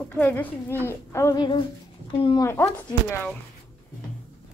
Okay, this is the elevator in my art studio.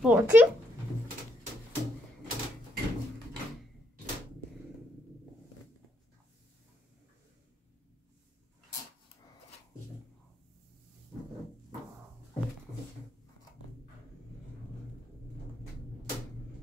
Floor two.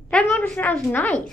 That motor sounds nice.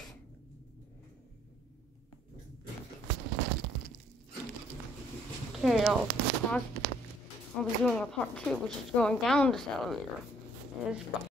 Okay, I'll, I'll be doing a part two, which is going down this elevator.